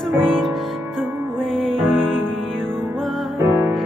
sweet the way you are.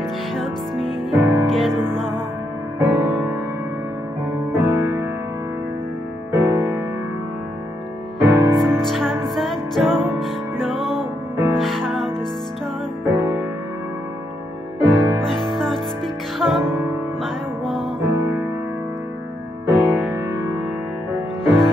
It helps me get along. Sometimes I don't know how to start. My thoughts become my wall.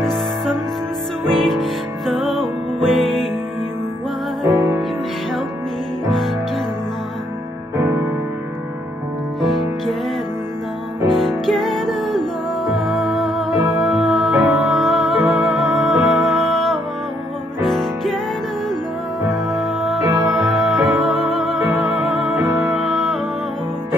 There's something sweet the way.